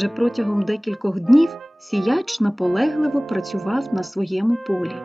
Вже протягом декількох днів сіяч наполегливо працював на своєму полі.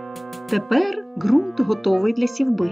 Тепер ґрунт готовий для сівби.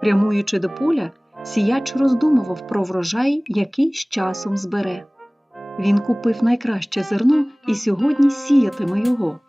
Прямуючи до поля, сіяч роздумував про врожай, який з часом збере. Він купив найкраще зерно і сьогодні сіятиме його.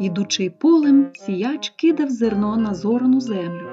Ідучи полем, сіяч кидав зерно на зорану землю.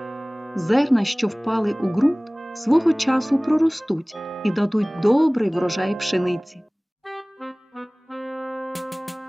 Зерна, що впали у ґрунт, свого часу проростуть і дадуть добрий врожай пшениці.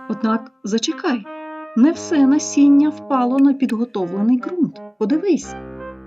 Однак зачекай, не все насіння впало на підготовлений ґрунт. Подивись,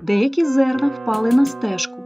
деякі зерна впали на стежку.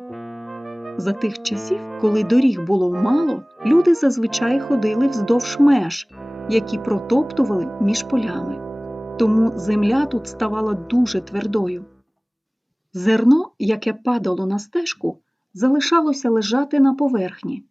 За тих часів, коли доріг було мало, люди зазвичай ходили вздовж меж, які протоптували між полями. Тому земля тут ставала дуже твердою. Зерно, яке падало на стежку, залишалося лежати на поверхні.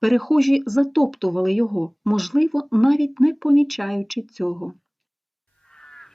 Перехожі затоптували його, можливо, навіть не помічаючи цього.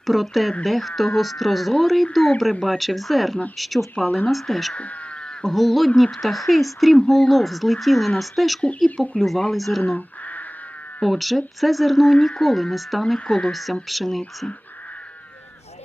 Проте дехто гострозорий добре бачив зерна, що впали на стежку. Голодні птахи стрімголов злетіли на стежку і поклювали зерно. Отже, це зерно ніколи не стане колоссям пшениці.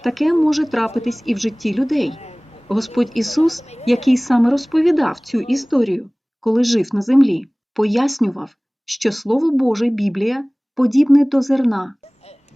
Таке може трапитись і в житті людей. Господь Ісус, який саме розповідав цю історію, коли жив на землі, пояснював, що Слово Боже Біблія подібне до зерна,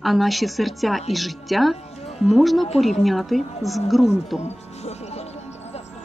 а наші серця і життя можна порівняти з ґрунтом.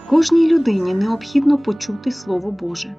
Кожній людині необхідно почути Слово Боже.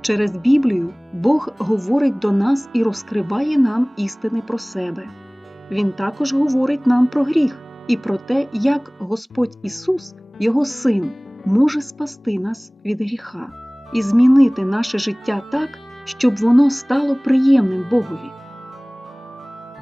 Через Біблію Бог говорить до нас і розкриває нам істини про себе. Він також говорить нам про гріх і про те, як Господь Ісус, Його Син, може спасти нас від гріха і змінити наше життя так, щоб воно стало приємним Богові.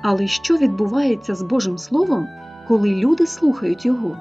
Але що відбувається з Божим Словом, коли люди слухають Його?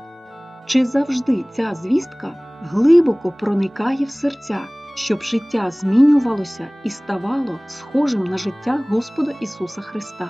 Чи завжди ця звістка глибоко проникає в серця, щоб життя змінювалося і ставало схожим на життя Господа Ісуса Христа?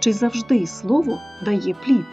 Чи завжди Слово дає плід?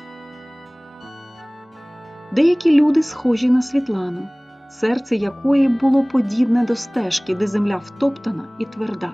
Деякі люди схожі на Світлану, серце якої було подібне до стежки, де земля втоптана і тверда.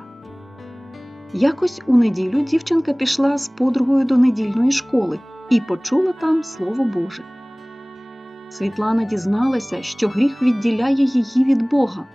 Якось у неділю дівчинка пішла з подругою до недільної школи і почула там Слово Боже. Світлана дізналася, що гріх відділяє її від Бога,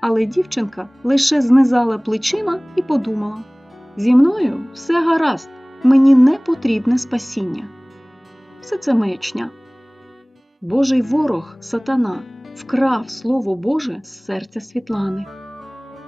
але дівчинка лише знизала плечима і подумала: зі мною все гаразд, мені не потрібне спасіння. Все це маячня. Божий ворог, сатана, вкрав Слово Боже з серця Світлани.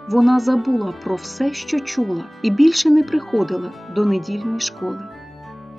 Вона забула про все, що чула, і більше не приходила до недільної школи.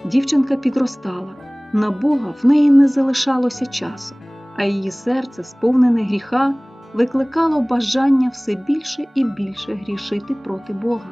Дівчинка підростала, на Бога в неї не залишалося часу, а її серце, сповнене гріха, викликало бажання все більше і більше грішити проти Бога.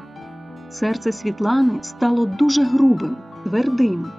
Серце Світлани стало дуже грубим, твердим.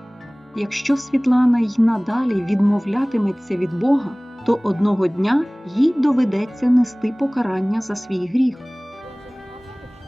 Якщо Світлана й надалі відмовлятиметься від Бога, то одного дня їй доведеться нести покарання за свій гріх.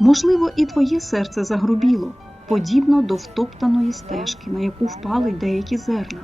Можливо, і твоє серце загрубіло, подібно до втоптаної стежки, на яку впали деякі зерна.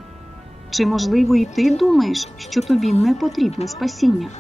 Чи, можливо, і ти думаєш, що тобі не потрібне спасіння,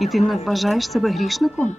і ти не вважаєш себе грішником?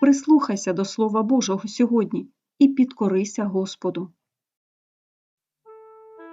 Прислухайся до Слова Божого сьогодні і підкорися Господу.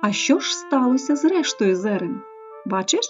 А що ж сталося з рештою зерен? Бачиш,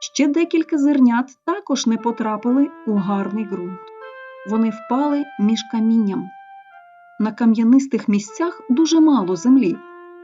ще декілька зернят також не потрапили у гарний ґрунт. Вони впали між камінням. На кам'янистих місцях дуже мало землі,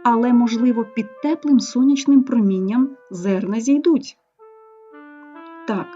але, можливо, під теплим сонячним промінням зерна зійдуть. Так,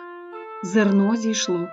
зерно зійшло.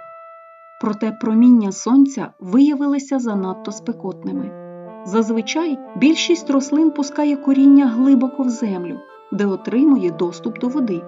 Проте проміння сонця виявилися занадто спекотними. Зазвичай більшість рослин пускає коріння глибоко в землю, де отримує доступ до води,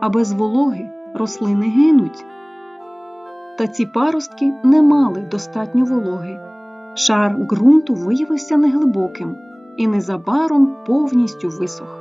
а без вологи рослини гинуть. Та ці паростки не мали достатньо вологи. Шар ґрунту виявився неглибоким і незабаром повністю висох.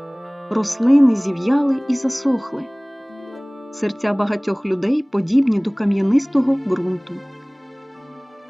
Рослини зів'яли і засохли. Серця багатьох людей подібні до кам'янистого ґрунту.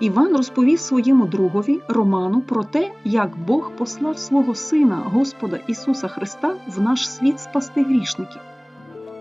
Іван розповів своєму другові Роману про те, як Бог послав свого Сина Господа Ісуса Христа в наш світ спасти грішників.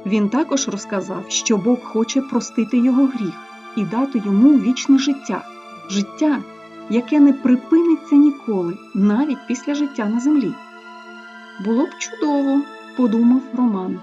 Він також розказав, що Бог хоче простити його гріх і дати йому вічне життя, життя, яке не припиниться ніколи, навіть після життя на землі. Було б чудово, подумав Роман.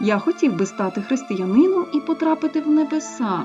Я хотів би стати християнином і потрапити в небеса.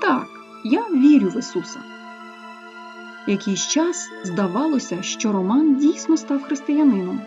Так, я вірю в Ісуса. Якийсь час здавалося, що Роман дійсно став християнином.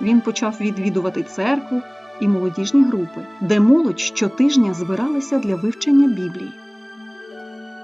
Він почав відвідувати церкву і молодіжні групи, де молодь щотижня збиралася для вивчення Біблії.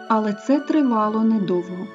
Але це тривало недовго.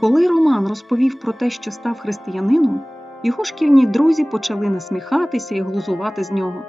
Коли Роман розповів про те, що став християнином, його шкільні друзі почали насміхатися і глузувати з нього.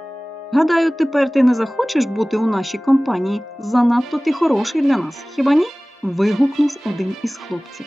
Гадаю, тепер ти не захочеш бути у нашій компанії. Занадто ти хороший для нас, хіба ні? вигукнув один із хлопців.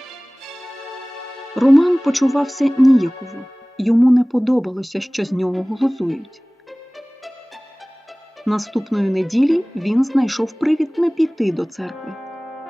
Роман почувався ніяково, йому не подобалося, що з нього глузують. Наступної неділі він знайшов привід не піти до церкви.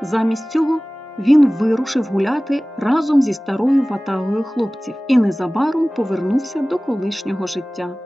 Замість цього він вирушив гуляти разом зі старою ватагою хлопців і незабаром повернувся до колишнього життя.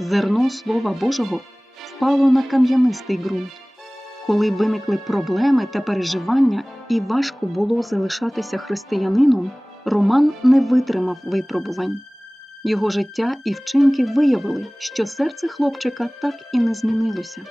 Зерно Слова Божого впало на кам'янистий ґрунт. Коли виникли проблеми та переживання, і важко було залишатися християнином, Роман не витримав випробувань. Його життя і вчинки виявили, що серце хлопчика так і не змінилося.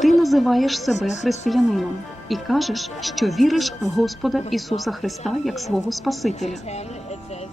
Ти називаєш себе християнином і кажеш, що віриш в Господа Ісуса Христа як свого Спасителя.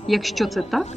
Якщо це так,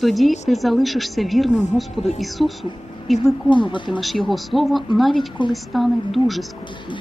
тоді ти залишишся вірним Господу Ісусу і виконуватимеш Його Слово, навіть коли стане дуже скрутно.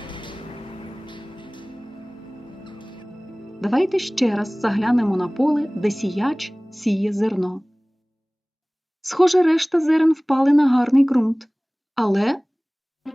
Давайте ще раз заглянемо на поле, де сіяч сіє зерно. Схоже, решта зерен впали на гарний ґрунт. Але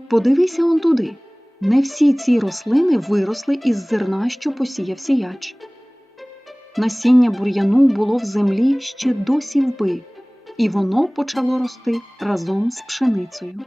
подивися он туди. Не всі ці рослини виросли із зерна, що посіяв сіяч. Насіння бур'яну було в землі ще до сівби, і воно почало рости разом з пшеницею.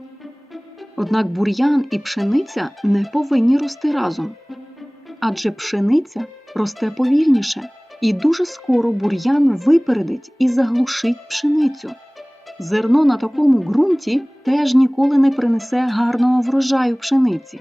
Однак бур'ян і пшениця не повинні рости разом, адже пшениця росте повільніше, і дуже скоро бур'ян випередить і заглушить пшеницю. Зерно на такому ґрунті теж ніколи не принесе гарного врожаю пшениці.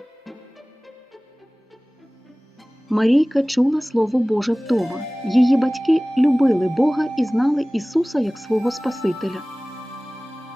Марійка чула Слово Боже вдома. Її батьки любили Бога і знали Ісуса як свого Спасителя.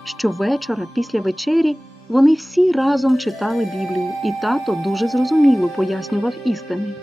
Щовечора після вечері вони всі разом читали Біблію, і тато дуже зрозуміло пояснював істини.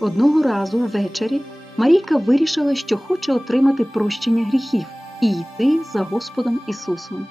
Одного разу ввечері Марійка вирішила, що хоче отримати прощення гріхів і йти за Господом Ісусом.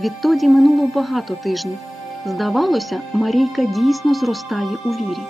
Відтоді минуло багато тижнів. Здавалося, Марійка дійсно зростає у вірі.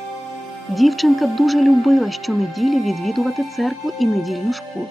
Дівчинка дуже любила щонеділі відвідувати церкву і недільну школу.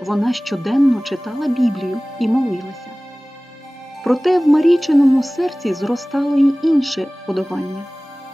Вона щоденно читала Біблію і молилася. Проте в Марійчиному серці зростало й інше подобання.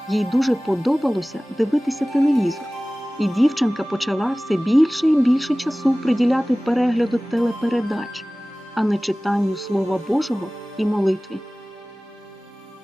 Їй дуже подобалося дивитися телевізор, і дівчинка почала все більше і більше часу приділяти перегляду телепередач, а не читанню Слова Божого і молитві.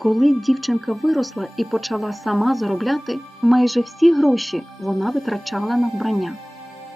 Коли дівчинка виросла і почала сама заробляти, майже всі гроші вона витрачала на вбрання.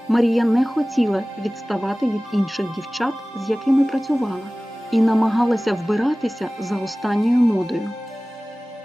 Марія не хотіла відставати від інших дівчат, з якими працювала, і намагалася вбиратися за останньою модою.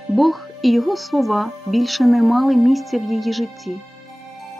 Бог і його слова більше не мали місця в її житті.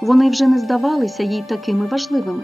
Вони вже не здавалися їй такими важливими.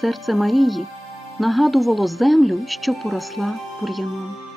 Серце Марії нагадувало землю, що поросла бур'яном.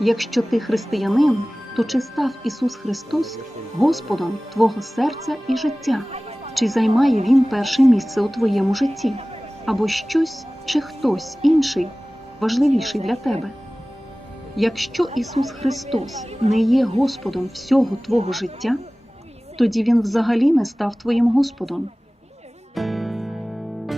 Якщо ти християнин, то чи став Ісус Христос Господом твого серця і життя? Чи займає Він перше місце у твоєму житті? Або щось чи хтось інший важливіший для тебе? Якщо Ісус Христос не є Господом всього твого життя, тоді Він взагалі не став твоїм Господом.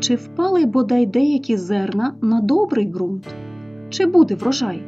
Чи впали бодай деякі зерна на добрий ґрунт? Чи буде врожай?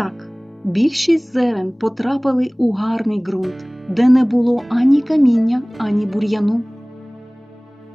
Так, більшість зерен потрапили у гарний ґрунт, де не було ані каміння, ані бур'яну.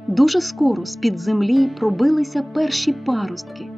Дуже скоро з-під землі пробилися перші паростки.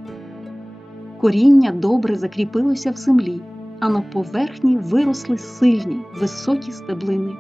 Коріння добре закріпилося в землі, а на поверхні виросли сильні, високі стеблини.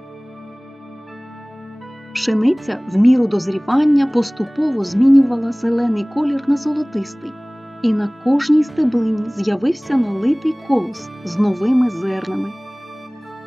Пшениця в міру дозрівання поступово змінювала зелений колір на золотистий, і на кожній стеблині з'явився налитий колос з новими зернами.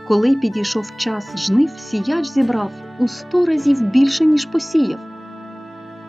Коли підійшов час жнив, сіяч зібрав у сто разів більше, ніж посіяв.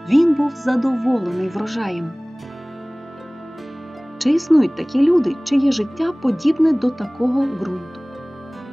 Він був задоволений врожаєм. Чи існують такі люди, чиє життя подібне до такого ґрунту?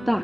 Так,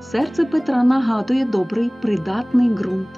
серце Петра нагадує добрий придатний ґрунт.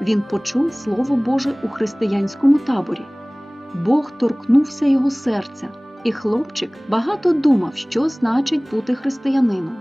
Він почув Слово Боже у християнському таборі. Бог торкнувся його серця, і хлопчик багато думав, що значить бути християнином.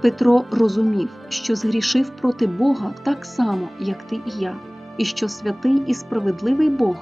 Петро розумів, що згрішив проти Бога так само, як ти і я, і що святий і справедливий Бог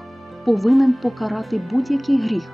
повинен покарати будь-який гріх.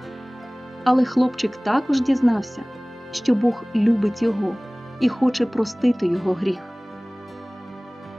Але хлопчик також дізнався, що Бог любить його і хоче простити його гріх.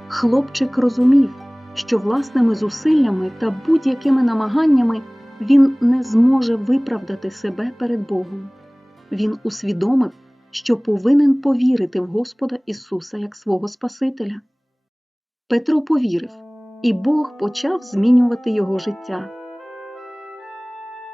Хлопчик розумів, що власними зусиллями та будь-якими намаганнями він не зможе виправдати себе перед Богом. Він усвідомив, що повинен повірити в Господа Ісуса як свого Спасителя. Петро повірив, і Бог почав змінювати його життя.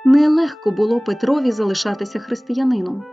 Нелегко було Петрові залишатися християнином.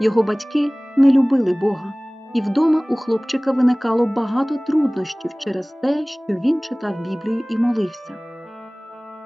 Його батьки не любили Бога, і вдома у хлопчика виникало багато труднощів через те, що він читав Біблію і молився.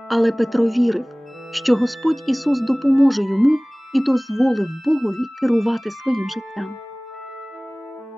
Але Петро вірив, що Господь Ісус допоможе йому і дозволив Богові керувати своїм життям.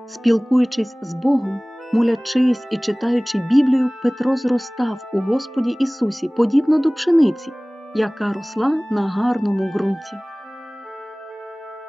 Спілкуючись з Богом, молячись і читаючи Біблію, Петро зростав у Господі Ісусі, подібно до пшениці, яка росла на гарному ґрунті.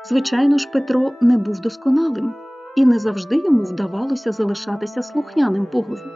Звичайно ж, Петро не був досконалим, і не завжди йому вдавалося залишатися слухняним Богові.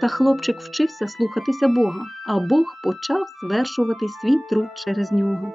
Та хлопчик вчився слухатися Бога, а Бог почав звершувати свій труд через нього.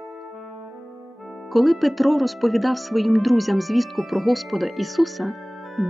Коли Петро розповідав своїм друзям звістку про Господа Ісуса,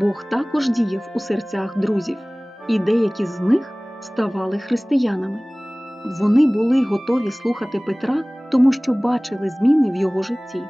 Бог також діяв у серцях друзів, і деякі з них ставали християнами. Вони були готові слухати Петра, тому що бачили зміни в його житті.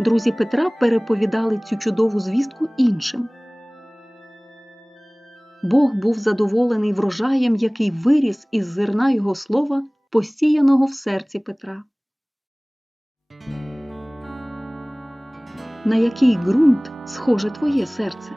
Друзі Петра переповідали цю чудову звістку іншим. Бог був задоволений врожаєм, який виріс із зерна його слова, посіяного в серці Петра. На який ґрунт схоже твоє серце?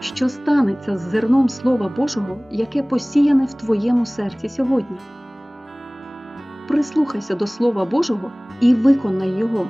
Що станеться з зерном Слова Божого, яке посіяне в твоєму серці сьогодні? Прислухайся до Слова Божого і виконай його.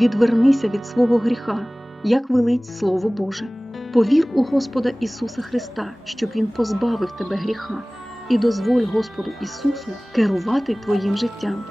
Відвернися від свого гріха, як велить Слово Боже. Повір у Господа Ісуса Христа, щоб Він позбавив тебе гріха, і дозволь Господу Ісусу керувати твоїм життям.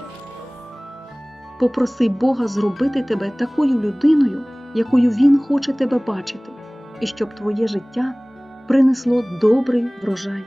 Попроси Бога зробити тебе такою людиною, якою Він хоче тебе бачити, і щоб твоє життя принесло добрий врожай.